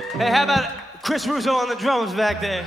Hey, how about Chris Russo on the drums back there?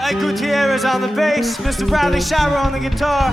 Ike Gutierrez on the bass, Mr. Riley Schiro on the guitar.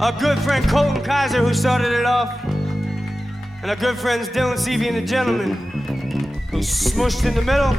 Our good friend Colton Kaiser who started it off. And our good friends Dylan Seavey and the gentleman who smushed in the middle.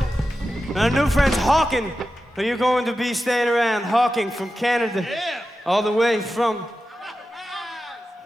And our new friends Hawking, who you're going to be staying around. Hawking from Canada. All the way from.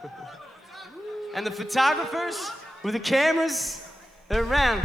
and the photographers with the cameras, around.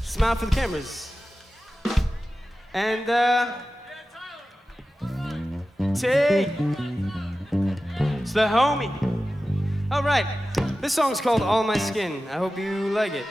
Smile for the cameras. And, uh. Tay. It's the homie. All right. This song's called All My Skin. I hope you like it.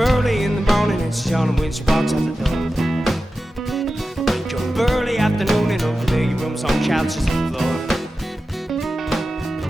Early in the morning and she's yawning when she walks out the door. Wake up early afternoon and there your room's on couches and floor.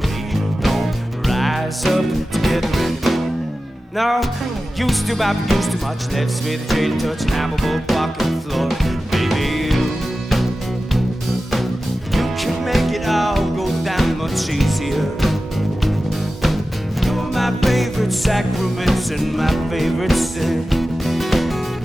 We don't rise up together anymore. No, used to, but used too much. Lips with a trade touch and we're both walking the floor. Sacraments and my favorite sin.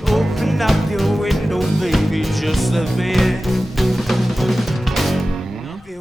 Open up your window, baby, just let me in.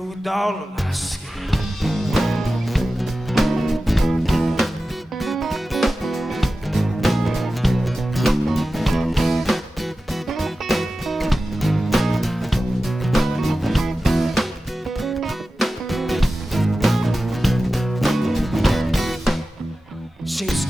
With all of my skin.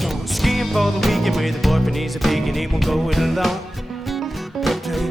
Gone skiing for the weekend with the boyfriend. He's a big and he won't go it alone.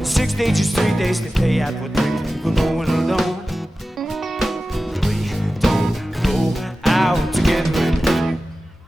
Six days, just three days to pay out with three people going alone. We don't go out together.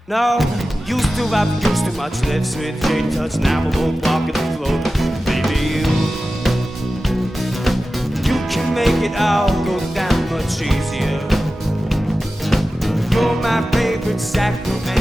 No, used to, I've used too much lips with Jane touch. Now we're both walking the floor. Baby, you, you can make it all go down much easier. You're my favorite sacrament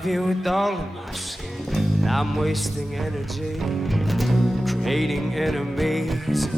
Love you with all of my skin. I'm wasting energy, creating enemies,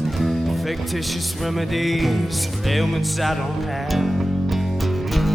fictitious remedies for ailments I don't have.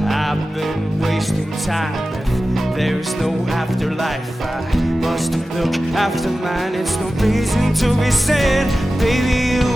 I've been wasting time. If there's no afterlife, I must look after mine. It's no reason to be sad, baby. You,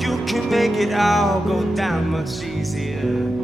you can make it all go down much easier.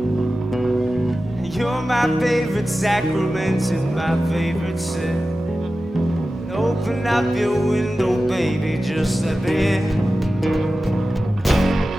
You're my favorite sacrament and my favorite sin. Open up your window, baby, just me in.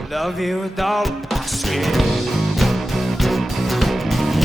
Love you with all my skin.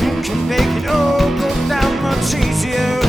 You can make it all go down much easier.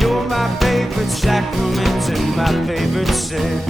You're my favorite sacrament and my favorite sin.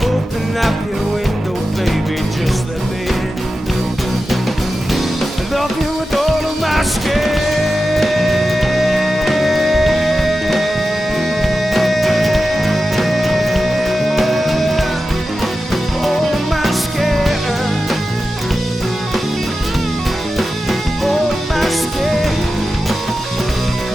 Open up your window, baby, just let me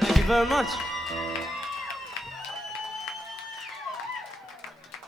Thank you very much.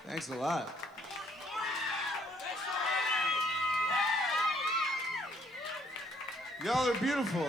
Thanks a lot. Y'all are beautiful.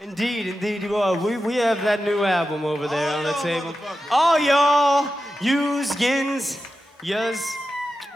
Indeed, indeed you are. We, we have that new album over there oh, on the table. All oh, y'all, yous, gins, yuz,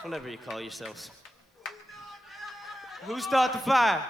whatever you call yourselves. Who start the fire?